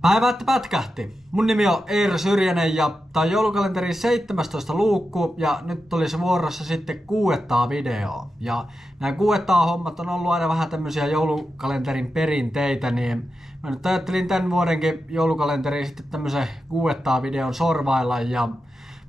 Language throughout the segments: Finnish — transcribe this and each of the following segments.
Päivät pätkähti. Mun nimi on Eero Syrjänen ja tää on joulukalenterin 17 luukku ja nyt olisi vuorossa sitten kuuettaa video. Ja nämä kuuettaa hommat on ollut aina vähän tämmöisiä joulukalenterin perinteitä, niin mä nyt ajattelin tämän vuodenkin joulukalenteriin sitten tämmöisen kuuettaa videon sorvailla ja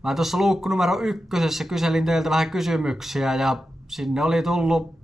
mä tuossa luukku numero ykkösessä kyselin teiltä vähän kysymyksiä ja sinne oli tullut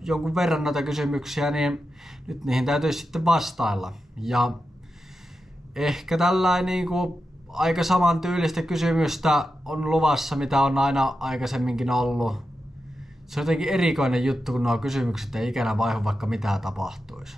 jonkun verran noita kysymyksiä, niin nyt niihin täytyisi sitten vastailla. Ja ehkä tällainen niin kuin aika saman tyylistä kysymystä on luvassa, mitä on aina aikaisemminkin ollut. Se on jotenkin erikoinen juttu, kun nuo kysymykset ei ikinä vaihu, vaikka mitä tapahtuisi.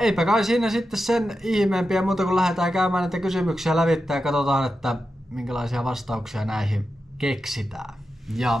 Eipä kai siinä sitten sen ihmeempiä muuta, kun lähdetään käymään näitä kysymyksiä lävittää ja katsotaan, että minkälaisia vastauksia näihin keksitään. Ja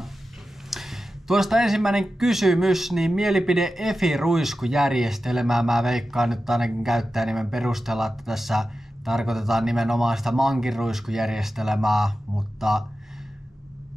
Tuosta ensimmäinen kysymys, niin mielipide Efi Ruisku-järjestelmää mä veikkaan nyt ainakin käyttäjänimen perusteella, että tässä tarkoitetaan nimenomaan sitä mankiruiskujärjestelmää, mutta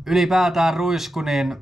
ylipäätään ruisku, niin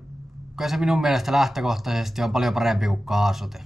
kai se minun mielestä lähtökohtaisesti on paljon parempi kuin kaasuti.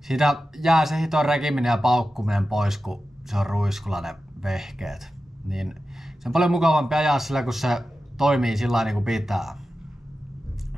Siitä jää se hiton rekiminen ja paukkuminen pois, kun se on ruiskulainen vehkeet. Niin se on paljon mukavampi ajaa sillä, kun se toimii sillä niin kuin pitää.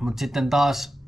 Mutta sitten taas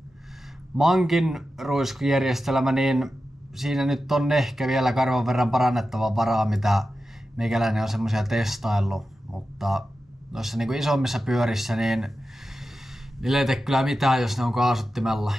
mankin ruiskujärjestelmä, niin siinä nyt on ehkä vielä karvan verran parannettava varaa, mitä meikäläinen on semmoisia testaillut. Mutta noissa niin isommissa pyörissä, niin niille ei tee kyllä mitään, jos ne on kaasuttimella.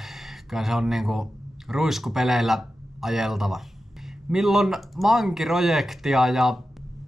Kyllä se on niin kuin ruiskupeleillä ajeltava. Milloin mankiprojektia ja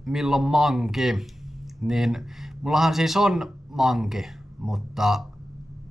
milloin manki, niin mullahan siis on manki, mutta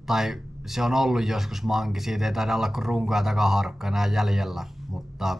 tai se on ollut joskus manki, siitä ei taida olla kuin runko ja takaharukka enää jäljellä, mutta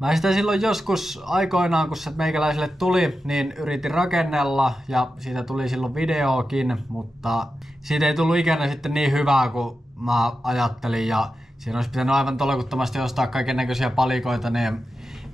Mä sitä silloin joskus aikoinaan, kun se meikäläiselle tuli, niin yritin rakennella ja siitä tuli silloin videokin, mutta siitä ei tullut ikinä sitten niin hyvää kuin mä ajattelin ja siinä olisi pitänyt aivan tolkuttomasti ostaa kaiken näköisiä palikoita, niin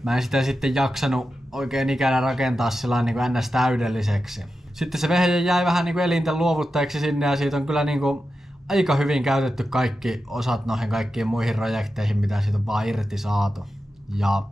mä en sitä sitten jaksanut oikein ikänä rakentaa sillä niin kuin ns. täydelliseksi. Sitten se vehje jäi vähän niin kuin elinten luovuttajaksi sinne ja siitä on kyllä niin kuin aika hyvin käytetty kaikki osat noihin kaikkiin muihin projekteihin, mitä siitä on vaan irti saatu. Ja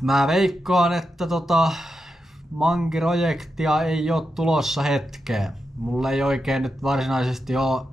mä veikkaan, että tota, mankiprojektia ei ole tulossa hetkeen. Mulla ei oikein nyt varsinaisesti ole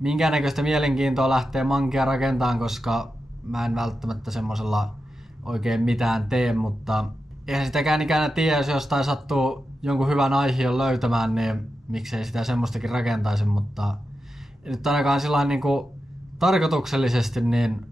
minkäännäköistä mielenkiintoa lähteä mankia rakentamaan, koska mä en välttämättä semmoisella oikein mitään tee, mutta eihän sitäkään ikään tiedä, jos jostain sattuu jonkun hyvän aihion löytämään, niin miksei sitä semmoistakin rakentaisi, mutta nyt ainakaan sillä niin tarkoituksellisesti niin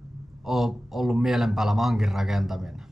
on ollut mielen päällä mankin rakentaminen.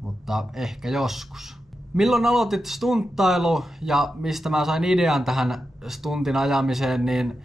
Mutta ehkä joskus. Milloin aloitit stunttailu ja mistä mä sain idean tähän stuntin ajamiseen, niin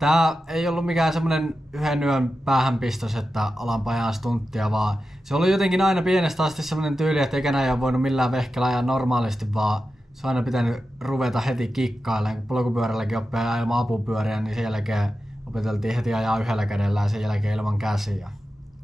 Tää ei ollut mikään semmonen yhden yön päähänpistos, että alan ajaa stunttia, vaan se oli jotenkin aina pienestä asti semmonen tyyli, että eikä ei ole voinut millään vehkellä ajaa normaalisti, vaan se on aina pitänyt ruveta heti kikkailemaan. Kun polkupyörälläkin oppii ajaa ilman apupyöriä, niin sen jälkeen opeteltiin heti ajaa yhdellä kädellä ja sen jälkeen ilman käsiä.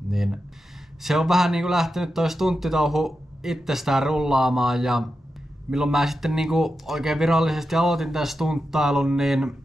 Niin se on vähän niin kuin lähtenyt toi stunttitouhu itsestään rullaamaan ja milloin mä sitten niin kuin oikein virallisesti aloitin tämän stunttailun, niin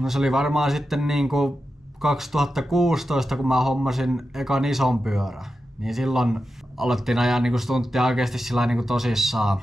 no se oli varmaan sitten niin kuin 2016, kun mä hommasin ekan ison pyörä. Niin silloin aloittiin ajaa niin kuin stunttia oikeasti sillä niin kuin tosissaan.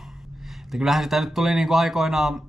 Että kyllähän sitä nyt tuli niin kuin aikoinaan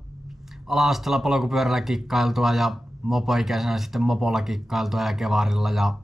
ala-asteella polkupyörällä kikkailtua ja mopoikäisenä sitten mopolla kikkailtua ja kevarilla ja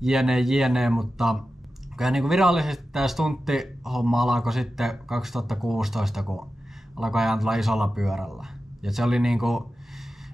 jne jne, mutta kyllä niin virallisesti tämä stuntti-homma alkoi sitten 2016, kun alkoi ajaa tuolla isolla pyörällä. Ja se oli niin kuin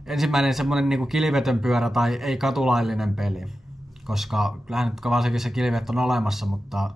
ensimmäinen semmoinen niin kuin kilvetön pyörä tai ei katulaillinen peli. Koska kyllähän nyt varsinkin kilvet on olemassa, mutta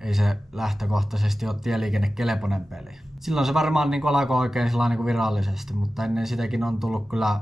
ei se lähtökohtaisesti ole tieliikennekeleponen peli. Silloin se varmaan niin alkoi oikein niin virallisesti, mutta ennen sitäkin on tullut kyllä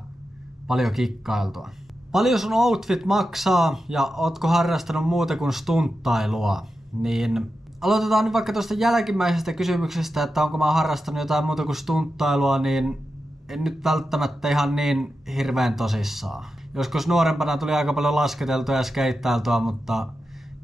paljon kikkailtua. Paljon sun outfit maksaa ja ootko harrastanut muuta kuin stunttailua? Niin aloitetaan nyt vaikka tuosta jälkimmäisestä kysymyksestä, että onko mä harrastanut jotain muuta kuin stunttailua, niin en nyt välttämättä ihan niin hirveän tosissaan. Joskus nuorempana tuli aika paljon lasketeltua ja skeittailtua, mutta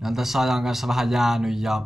ne on tässä ajan kanssa vähän jäänyt ja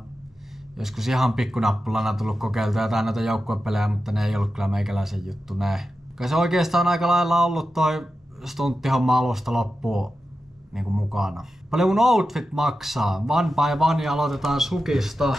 joskus ihan pikkunappulana tullut kokeiltua jotain noita joukkuepelejä, mutta ne ei ollut kyllä meikäläisen juttu ne. Kai se oikeastaan aika lailla ollut toi stunttihomma alusta loppuun niin kuin mukana. Paljon mun outfit maksaa? One by one ja aloitetaan sukista.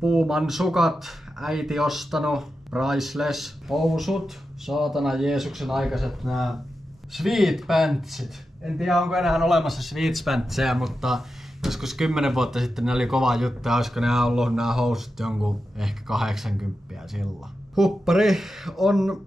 Puuman sukat äiti ostanut. Priceless. Housut. Saatana Jeesuksen aikaiset nää Sweet Pantsit. En tiedä onko enää olemassa Sweet Pantseja, mutta joskus 10 vuotta sitten ne oli kova juttu ja olisiko ne ollut nämä housut jonkun ehkä 80 silloin. Huppari on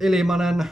ilmanen,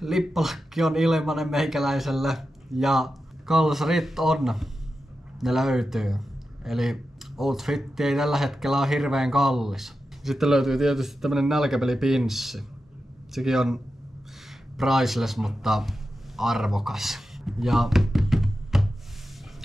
lippalakki on ilmanen meikäläiselle ja kalsarit on. Ne löytyy. Eli outfit ei tällä hetkellä ole hirveän kallis. Sitten löytyy tietysti tämmönen nälkäpelipinssi. Sekin on priceless, mutta arvokas. Ja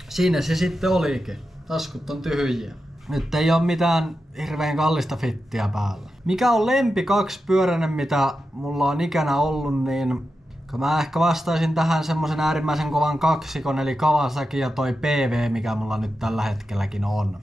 siinä se sitten olikin. Taskut on tyhjiä. Nyt ei ole mitään hirveän kallista fittiä päällä. Mikä on lempi kaksipyöräinen, mitä mulla on ikänä ollut, niin mä ehkä vastaisin tähän semmoisen äärimmäisen kovan kaksikon, eli Kawasaki ja toi PV, mikä mulla nyt tällä hetkelläkin on.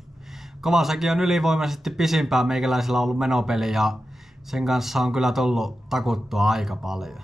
Kawasaki on ylivoimaisesti pisimpään meikäläisellä ollut menopeli ja sen kanssa on kyllä tullut takuttua aika paljon.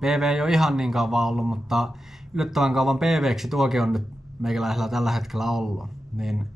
PV ei ole ihan niin kauan ollut, mutta yllättävän kauan PVksi tuokin on nyt meikäläisellä tällä hetkellä ollut. Niin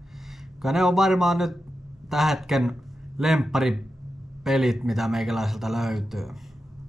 kyllä ne on varmaan nyt tähän hetken lempparipelit, mitä meikäläiseltä löytyy.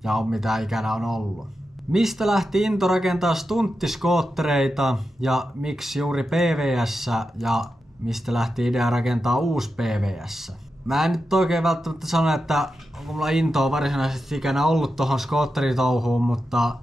Ja on mitä ikänä on ollut. Mistä lähti into rakentaa stunttiskoottereita ja miksi juuri PVS ja mistä lähti idea rakentaa uusi PVS? Mä en nyt oikein välttämättä sano, että onko mulla intoa varsinaisesti ikänä ollut tohon skootteritouhuun, mutta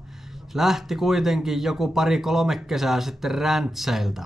lähti kuitenkin joku pari-kolme kesää sitten räntseiltä.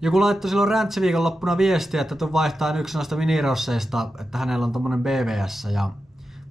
Joku laittoi silloin räntsiviikon loppuna viestiä, että tuu vaihtaa yksi noista minirosseista, että hänellä on tommonen BVS. Ja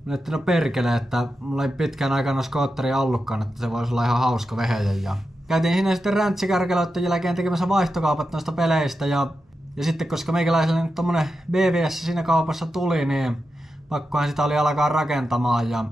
mä että no perkele, että mulla ei pitkään aikana skootteri allukkaan, että se voisi olla ihan hauska veheje. Ja käytiin siinä sitten räntsikärkelöiden jälkeen tekemässä vaihtokaupat noista peleistä ja ja sitten koska meikäläiselle nyt tommonen BVS siinä kaupassa tuli, niin pakkohan sitä oli alkaa rakentamaan ja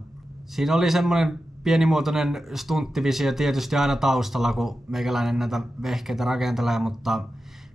siinä oli semmonen pienimuotoinen stunttivisio tietysti aina taustalla, kun meikäläinen näitä vehkeitä rakentelee, mutta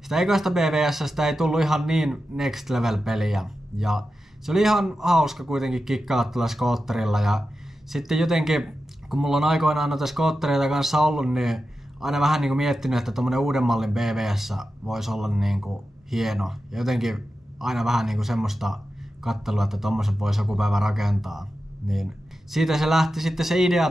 sitä ekoista BVS ei tullut ihan niin next level peliä. Ja se oli ihan hauska kuitenkin kikkailla tuolla skootterilla ja sitten jotenkin, kun mulla on aikoinaan noita skoottereita kanssa ollut, niin aina vähän niin kuin miettinyt, että tuommoinen uuden mallin BVS voisi olla niin kuin hieno. Ja jotenkin aina vähän niin kuin semmoista kattelua, että tuommoisen voisi joku päivä rakentaa. Niin siitä se lähti sitten se idea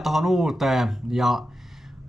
tuohon uuteen ja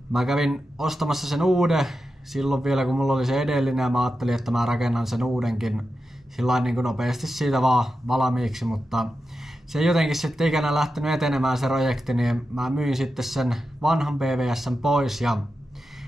mä kävin ostamassa sen uuden silloin vielä kun mulla oli se edellinen mä ajattelin, että mä rakennan sen uudenkin sillä niin kuin nopeasti siitä vaan valmiiksi, mutta se ei jotenkin sitten ikänä lähtenyt etenemään se projekti, niin mä myin sitten sen vanhan BVSn pois ja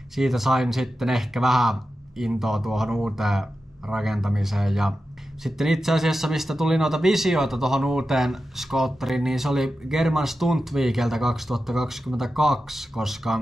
siitä sain sitten ehkä vähän intoa tuohon uuteen rakentamiseen ja sitten itse asiassa, mistä tuli noita visioita tuohon uuteen skootteriin, niin se oli German Stunt Weekeltä 2022, koska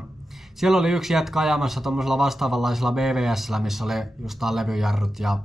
siellä oli yksi jätkä ajamassa tuommoisella vastaavanlaisella BVSllä, missä oli just levyjarrut ja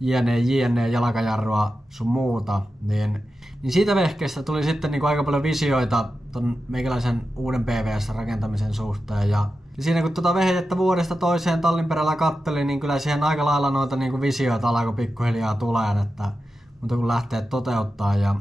jne, jne, jalkajarrua sun muuta, niin, niin siitä vehkeestä tuli sitten niin kuin aika paljon visioita ton meikäläisen uuden BVS rakentamisen suhteen ja siinä kun tuota vehetettä vuodesta toiseen tallin perällä katteli, niin kyllä siihen aika lailla noita niin kuin visioita alkoi pikkuhiljaa tulee, että mutta kun lähtee toteuttaa ja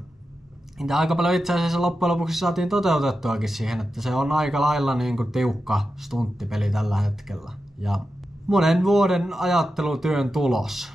Niitä aika paljon itse asiassa loppujen lopuksi saatiin toteutettuakin siihen, että se on aika lailla niin kuin tiukka stunttipeli tällä hetkellä. Ja monen vuoden ajattelutyön tulos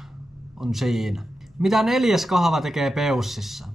on siinä. Mitä neljäs kahva tekee Peussissa?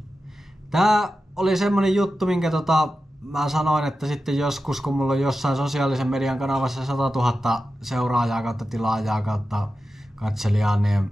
Tää oli semmonen juttu, minkä tota, mä sanoin, että sitten joskus, kun mulla on jossain sosiaalisen median kanavassa 100 000 seuraajaa kautta tilaajaa kautta katselijaa, niin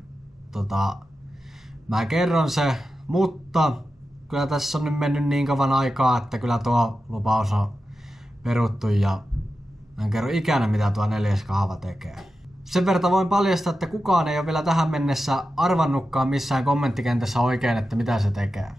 tota, mä kerron se, mutta kyllä tässä on nyt mennyt niin kauan aikaa, että kyllä tuo lupaus on peruttu ja mä en kerro ikänä mitä tuo neljäs kahva tekee. Sen verran voin paljastaa, että kukaan ei ole vielä tähän mennessä arvannutkaan missään kommenttikentässä oikein, että mitä se tekee.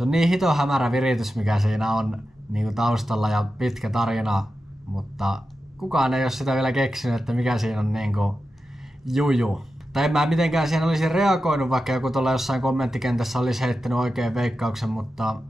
Se on niin hito hämärä viritys, mikä siinä on niin kuin taustalla ja pitkä tarina, mutta kukaan ei ole sitä vielä keksinyt, että mikä siinä on niin kuin juju. Tai en mä mitenkään siihen olisi reagoinut, vaikka joku tuolla jossain kommenttikentässä olisi heittänyt oikein veikkauksen, mutta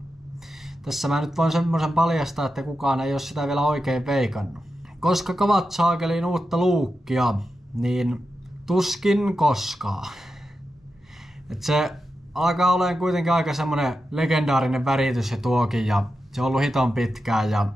tässä mä nyt voin semmoisen paljastaa, että kukaan ei ole sitä vielä oikein veikannut. Koska kavat saakeliin uutta luukkia, niin tuskin koskaan. Et se alkaa olemaan kuitenkin aika semmonen legendaarinen väritys ja tuokin ja se on ollut hiton pitkään ja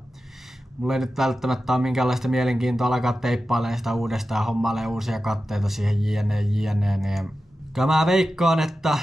mulla ei nyt välttämättä ole minkäänlaista mielenkiintoa alkaa teippailemaan sitä uudestaan ja hommailemaan uusia katteita siihen jne jne. Niin kyllä mä veikkaan, että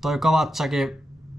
toi Kavatsaki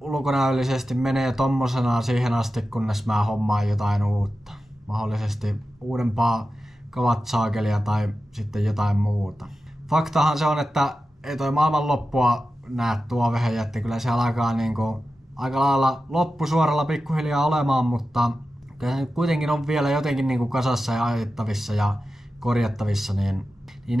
ulkonäöllisesti menee tommosena siihen asti, kunnes mä hommaan jotain uutta. Mahdollisesti uudempaa kavatsaakelia tai sitten jotain muuta. Faktahan se on, että ei toi maailmanloppua näe tuo vehejätti. Kyllä se alkaa niinku aika lailla loppusuoralla pikkuhiljaa olemaan, mutta kyllä se kuitenkin on vielä jotenkin niinku kasassa ja ajettavissa ja korjattavissa, niin, niin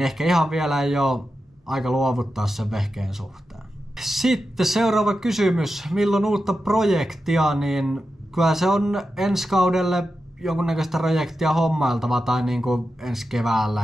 ehkä ihan vielä ei ole aika luovuttaa sen vehkeen suhteen. Sitten seuraava kysymys. Milloin uutta projektia, niin kyllä se on ensi kaudelle jonkunnäköistä projektia hommailtava tai niin kuin ensi keväälle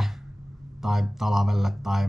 tai talavelle. Tai...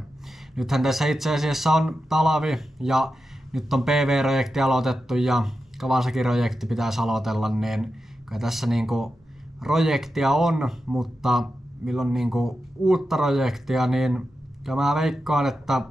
Nythän tässä itse asiassa on talavi ja nyt on PV-projekti aloitettu ja Kawasaki-projekti pitäisi aloitella, niin kyllä tässä niin kuin projektia on, mutta milloin niin kuin uutta projektia, niin kyllä mä veikkaan, että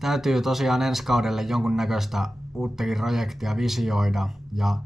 täytyy tosiaan ensi kaudelle jonkunnäköistä uuttakin projektia visioida. Ja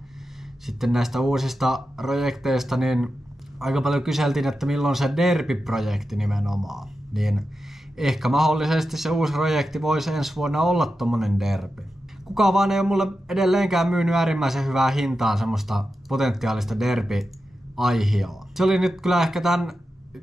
sitten näistä uusista projekteista, niin aika paljon kyseltiin, että milloin se Derby-projekti nimenomaan. Niin ehkä mahdollisesti se uusi projekti voisi ensi vuonna olla tommonen Derby. Kukaan vaan ei ole mulle edelleenkään myynyt äärimmäisen hyvää hintaan semmoista potentiaalista derby-aihioa. Se oli nyt kyllä ehkä tämän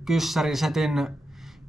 kyssärisetin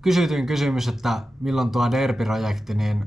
kysytyin kysymys, että milloin tuo derby-projekti, niin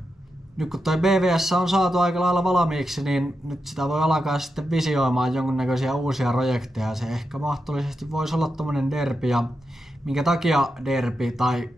nyt kun toi BVS on saatu aika lailla valmiiksi, niin nyt sitä voi alkaa sitten visioimaan jonkunnäköisiä uusia projekteja. Se ehkä mahdollisesti voisi olla tommonen derby ja minkä takia derby tai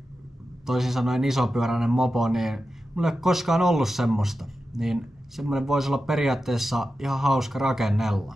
toisin sanoen isopyöräinen mopo, niin mulla ei ole koskaan ollut semmoista. Niin semmoinen voisi olla periaatteessa ihan hauska rakennella.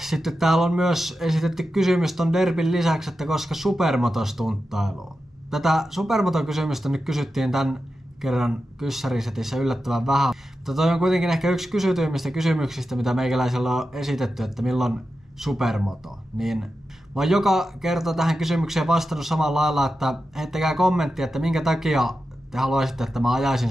Sitten täällä on myös esitetty kysymys ton derbin lisäksi, että koska supermotostunttailu. Tätä supermoton kysymystä nyt kysyttiin tämän kerran kyssärisetissä yllättävän vähän. Mutta toi on kuitenkin ehkä yksi kysytyimmistä kysymyksistä, mitä meikäläisellä on esitetty, että milloin supermoto. Niin mä joka kerta tähän kysymykseen vastannut samalla lailla, että heittäkää kommentti, että minkä takia te haluaisitte, että mä ajaisin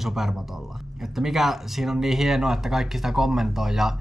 supermotolla. Että mikä siinä on niin hienoa, että kaikki sitä kommentoi ja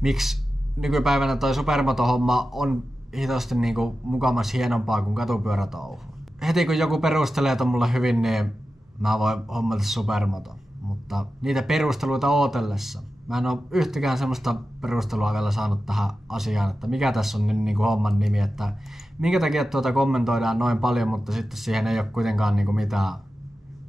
miksi nykypäivänä toi supermoto-homma on hitosti niinku mukamas hienompaa kuin katupyörätouhu. Heti kun joku perustelee ton mulle hyvin, niin mä voin hommata supermoto. Mutta niitä perusteluita ootellessa. Mä en ole yhtäkään semmoista perustelua vielä saanut tähän asiaan, että mikä tässä on niin, niin kuin homman nimi, että minkä takia tuota kommentoidaan noin paljon, mutta sitten siihen ei ole kuitenkaan niin kuin mitään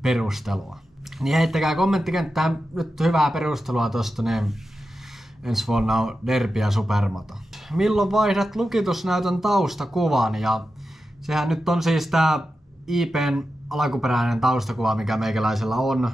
perustelua. Niin heittäkää kommenttikenttään nyt hyvää perustelua tosta, niin ensi vuonna on Derby ja Supermoto. Milloin vaihdat lukitusnäytön taustakuvan? Ja sehän nyt on siis tää IPn alkuperäinen taustakuva, mikä meikäläisellä on.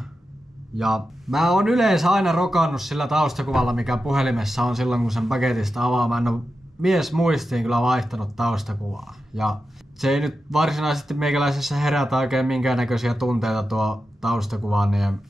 Ja mä oon yleensä aina rokannut sillä taustakuvalla, mikä puhelimessa on silloin, kun sen paketista avaa. Mä en oo mies muistiin kyllä vaihtanut taustakuvaa. Ja se ei nyt varsinaisesti meikäläisessä herätä oikein minkäännäköisiä tunteita tuo taustakuva, niin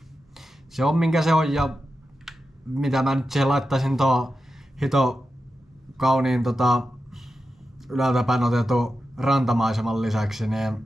se on minkä se on ja mitä mä nyt siihen laittaisin tuo hito kauniin tota, ylältäpäin otettu rantamaiseman lisäksi, niin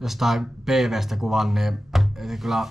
jostain PVstä kuvan, niin ei kyllä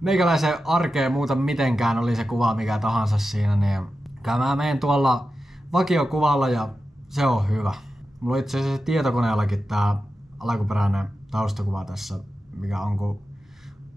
meikäläisen arkeen muuta mitenkään oli se kuva mikä tahansa siinä, niin kyllä mä menen tuolla vakiokuvalla ja se on hyvä. Mulla on itse asiassa tietokoneellakin tää alkuperäinen taustakuva tässä, mikä on kun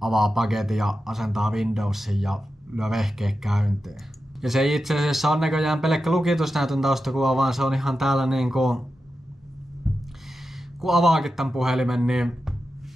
avaa paketin ja asentaa Windowsin ja lyö vehkeet käyntiin. Ja se ei itse asiassa on näköjään pelkkä lukitusnäytön taustakuva, vaan se on ihan täällä niin kuin, kun avaakin tämän puhelimen, niin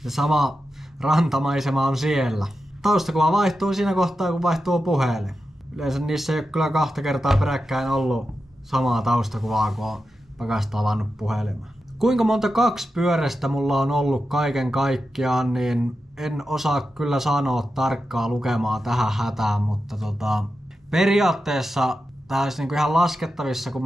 se sama rantamaisema on siellä. Taustakuva vaihtuu siinä kohtaa, kun vaihtuu puhelin. Yleensä niissä ei ole kyllä kahta kertaa peräkkäin ollut samaa taustakuvaa, kun on pakasta avannut puhelimen. Kuinka monta kaksi pyörästä mulla on ollut kaiken kaikkiaan, niin en osaa kyllä sanoa tarkkaa lukemaa tähän hätään, mutta tota, periaatteessa tämä olisi niinku ihan laskettavissa, kun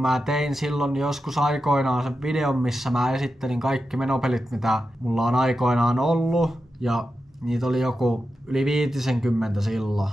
mä tein silloin joskus aikoinaan sen videon, missä mä esittelin kaikki menopelit, mitä mulla on aikoinaan ollut. Ja niitä oli joku yli 50 silloin.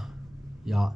Ja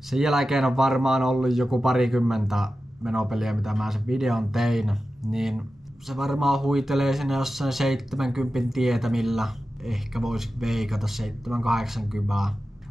sen jälkeen on varmaan ollut joku parikymmentä menopeliä, mitä mä sen videon tein. Niin se varmaan huitelee sinne jossain 70 tietämillä. Ehkä voisi veikata 780.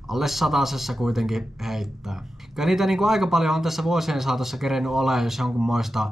Alle satasessa kuitenkin heittää. Kyllä niitä niin kuin aika paljon on tässä vuosien saatossa kerennyt olemaan, jos jonkunmoista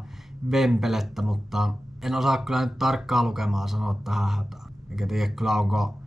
vempelettä, mutta en osaa kyllä nyt tarkkaa lukemaan sanoa tähän hätään. Eikä tiedä kyllä onko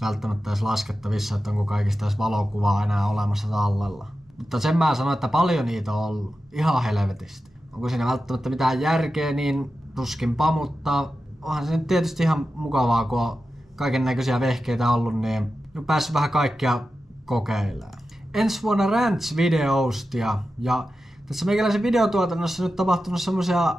välttämättä edes laskettavissa, että onko kaikista edes valokuvaa enää olemassa tallella. Mutta sen mä sanon, että paljon niitä on ollut. Ihan helvetisti. Onko siinä välttämättä mitään järkeä, niin tuskinpa, mutta onhan se nyt tietysti ihan mukavaa, kun on kaiken näköisiä vehkeitä ollut, niin on päässyt vähän kaikkia kokeilemaan. Ensi vuonna Rants videoustia ja tässä meikäläisen videotuotannossa nyt tapahtunut semmoisia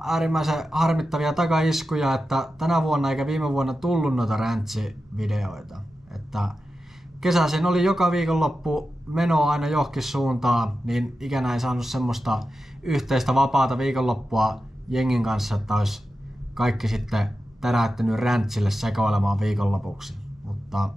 äärimmäisen harmittavia takaiskuja, että tänä vuonna eikä viime vuonna tullut noita Rantsi-videoita. Että kesäisin oli joka viikonloppu meno aina johonkin suuntaan, niin ikänä ei saanut semmoista yhteistä vapaata viikonloppua jengin kanssa, että olisi kaikki sitten täräyttänyt räntsille sekoilemaan viikonlopuksi. Mutta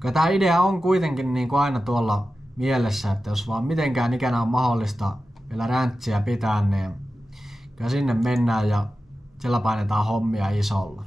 kyllä tämä idea on kuitenkin niin kuin aina tuolla mielessä, että jos vaan mitenkään ikänä on mahdollista vielä räntsiä pitää, niin kyllä sinne mennään ja siellä painetaan hommia isolla.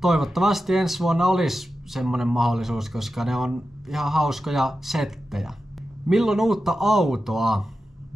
Toivottavasti ensi vuonna olisi semmoinen mahdollisuus, koska ne on ihan hauskoja settejä. Milloin uutta autoa?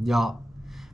Ja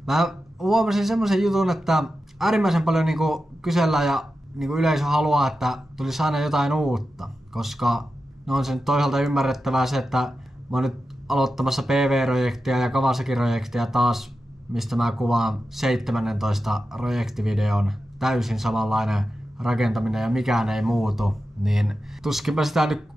mä huomasin semmoisen jutun, että äärimmäisen paljon niinku kysellään ja niinku yleisö haluaa, että tulisi aina jotain uutta, koska no on se nyt toisaalta ymmärrettävää se, että mä oon nyt aloittamassa PV-projektia ja Kawasaki-projektia taas, mistä mä kuvaan 17 projektivideon täysin samanlainen rakentaminen ja mikään ei muutu, niin tuskinpä sitä nyt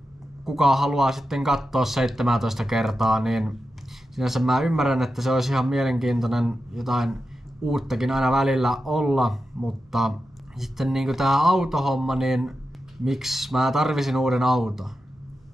kukaan haluaa sitten katsoa 17 kertaa, niin sinänsä mä ymmärrän, että se olisi ihan mielenkiintoinen jotain uuttakin aina välillä olla, mutta sitten niin tämä autohomma, niin miksi mä tarvisin uuden auto?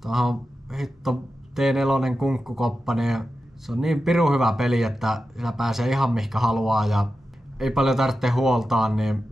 Tuohon on hitto T4 kunkkukoppa, niin se on niin piru hyvä peli, että sillä pääsee ihan mihinkä haluaa ja ei paljon tarvitse huoltaa, niin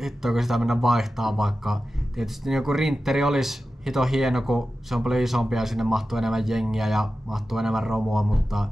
hitto kun sitä mennä vaihtaa vaikka. Tietysti joku rinteri olisi hito hieno, kun se on paljon isompi ja sinne mahtuu enemmän jengiä ja mahtuu enemmän romua, mutta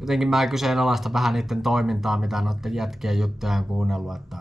jotenkin mä kyseenalaista vähän niiden toimintaa, mitä noiden jätkien juttuja on kuunnellut, että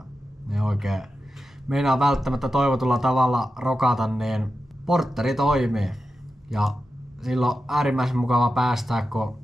ne oikein meinaa välttämättä toivotulla tavalla rokata, niin portteri toimii. Ja silloin äärimmäisen mukava päästää, kun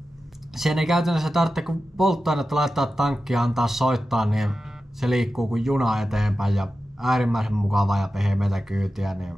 sen ei käytännössä tarvitse kun polttoainetta laittaa tankkia antaa soittaa, niin se liikkuu kuin juna eteenpäin ja äärimmäisen mukava ja pehmeitä kyytiä, niin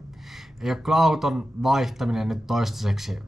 ei ole kyllä auton vaihtaminen nyt toistaiseksi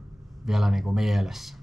vielä niin kuin mielessä.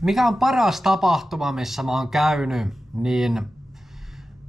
Mikä on paras tapahtuma, missä mä oon käynyt, niin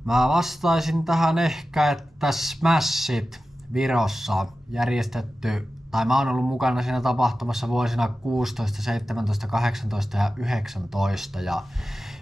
mä vastaisin tähän ehkä, että Smashit Virossa järjestetty, tai mä oon ollut mukana siinä tapahtumassa vuosina 16, 17, 18 ja 19. Ja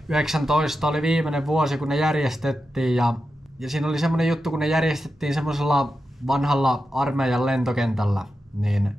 19 oli viimeinen vuosi, kun ne järjestettiin ja, ja siinä oli semmoinen juttu, kun ne järjestettiin semmoisella vanhalla armeijan lentokentällä, niin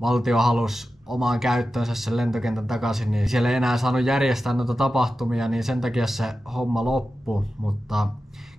valtio halusi omaan käyttöönsä sen lentokentän takaisin, niin siellä ei enää saanut järjestää noita tapahtumia, niin sen takia se homma loppu. Mutta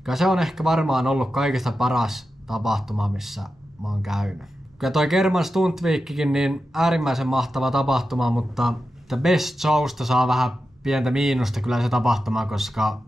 kyllä se on ehkä varmaan ollut kaikista paras tapahtuma, missä mä oon käynyt. Kyllä toi German Stuntweekikin niin äärimmäisen mahtava tapahtuma, mutta The Best Showsta saa vähän pientä miinusta kyllä se tapahtuma, koska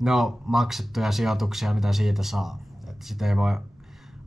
ne on maksettuja sijoituksia, mitä siitä saa. Et sitä ei voi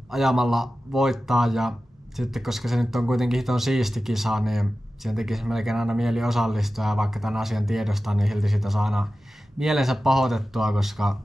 ajamalla voittaa ja sitten koska se nyt on kuitenkin hiton siisti kisa, niin siihen tekisi melkein aina mieli osallistua ja vaikka tämän asian tiedostaa, niin silti sitä saa aina mielensä pahoitettua, koska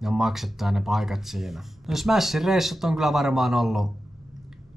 ne on maksettuja ne paikat siinä. No Smashin reissut on kyllä varmaan ollut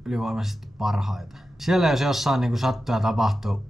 ylivoimaisesti parhaita. Siellä jos jossain niin sattuu ja tapahtuu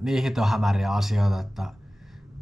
niin hiton hämäriä asioita, että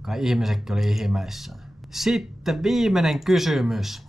kai ihmisetkin oli ihmeissä. Sitten viimeinen kysymys.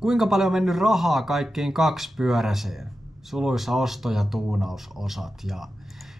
Kuinka paljon on mennyt rahaa kaikkiin kaksipyöräisiin? Suluissa osto- ja tuunausosat ja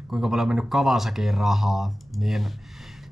kuinka paljon on mennyt Kawasakiin rahaa, niin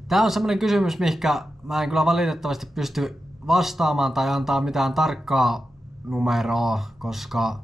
tämä on semmoinen kysymys, mihinkä mä en kyllä valitettavasti pysty vastaamaan tai antaa mitään tarkkaa numeroa, koska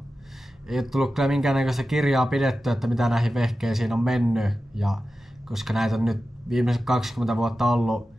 ei ole tullut kyllä minkäännäköistä kirjaa pidetty, että mitä näihin vehkeisiin on mennyt. Ja koska näitä on nyt viimeiset 20 vuotta ollut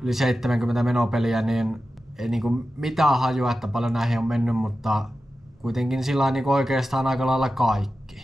yli 70 menopeliä, niin ei niinku mitään hajua, että paljon näihin on mennyt, mutta kuitenkin sillä niin oikeastaan aika lailla kaikki.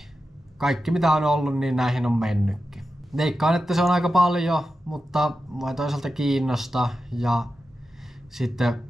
Kaikki mitä on ollut, niin näihin on mennytkin. Veikkaan, että se on aika paljon, mutta mua toisaalta kiinnosta. Ja sitten,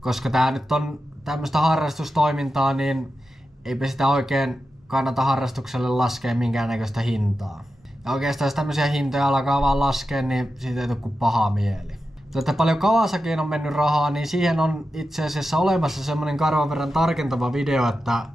koska tämä nyt on tämmöistä harrastustoimintaa, niin eipä sitä oikein kannata harrastukselle laskea minkäännäköistä hintaa. Ja oikeastaan jos tämmöisiä hintoja alkaa vaan laskea, niin siitä ei tule kuin paha mieli. Että paljon Kawasakiin on mennyt rahaa, niin siihen on itse asiassa olemassa semmoinen karvan verran tarkentava video, että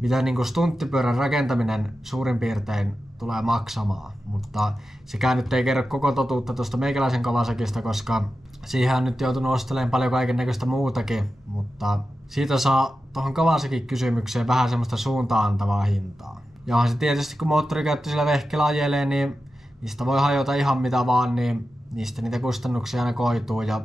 mitä niin stunttipyörän rakentaminen suurin piirtein tulee maksamaan. Mutta sekään nyt ei kerro koko totuutta tuosta meikäläisen Kawasakista, koska siihen on nyt joutunut ostelemaan paljon kaiken näköistä muutakin, mutta siitä saa tuohon Kawasakin kysymykseen vähän semmoista suuntaan antavaa hintaa. Ja se tietysti kun moottorikäyttöisellä vehkellä ajelee, niin niistä voi hajota ihan mitä vaan, niin niistä niitä kustannuksia aina koituu ja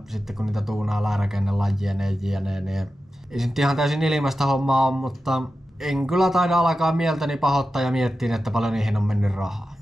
sitten kun niitä tuunaa läärakennella jne, jne, niin ei se nyt ihan täysin ilmaista hommaa on, mutta en kyllä taida alkaa mieltäni pahoittaa ja miettiä, että paljon niihin on mennyt rahaa.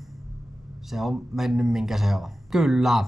Se on mennyt minkä se on. Kyllä.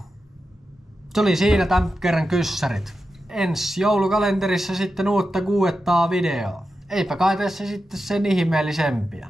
Se oli siinä tämän kerran kyssärit. Ensi joulukalenterissa sitten uutta kuuettaa videoa. Eipä kai tässä sitten sen ihmeellisempiä.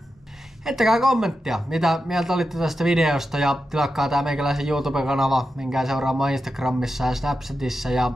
Heittäkää kommenttia, mitä mieltä olitte tästä videosta ja tilakkaa tää meikäläisen YouTube-kanava, minkä seuraamaan Instagramissa ja Snapchatissa ja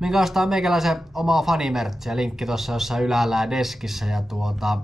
minkä ostaa meikäläisen omaa fanimertsiä, linkki tuossa jossain ylällä ja deskissä ja tuota...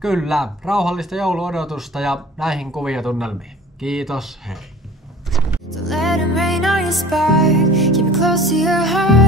Kyllä, rauhallista jouluodotusta ja näihin kuviotunnelmiin. Kiitos, hei. So let it rain on your keep it close to your heart.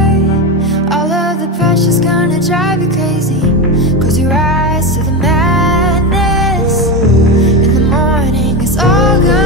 All of the.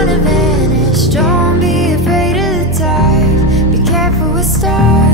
gonna vanish Don't be afraid of the dive Be careful with stars.